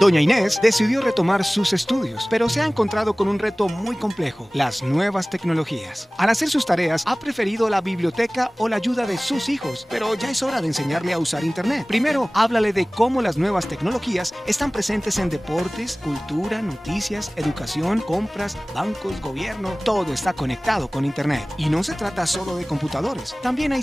Doña Inés decidió retomar sus estudios, pero se ha encontrado con un reto muy complejo, las nuevas tecnologías. Al hacer sus tareas, ha preferido la biblioteca o la ayuda de sus hijos, pero ya es hora de enseñarle a usar Internet. Primero, háblale de cómo las nuevas tecnologías están presentes en deportes, cultura, noticias, educación, compras, bancos, gobierno, todo está conectado con Internet. Y no se trata solo de computadores, también hay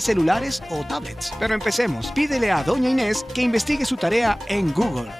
celulares o tablets. Pero empecemos, pídele a Doña Inés que investigue su tarea en Google.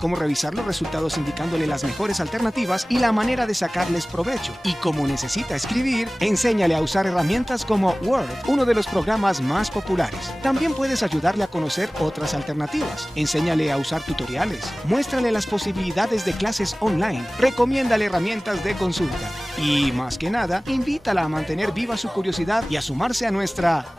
Cómo revisar los resultados indicándole las mejores alternativas y la manera de sacarles provecho. Y como necesita escribir, enséñale a usar herramientas como Word, uno de los programas más populares. También puedes ayudarle a conocer otras alternativas. Enséñale a usar tutoriales. Muéstrale las posibilidades de clases online. Recomiéndale herramientas de consulta. Y más que nada, invítala a mantener viva su curiosidad y a sumarse a nuestra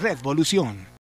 Redvolución.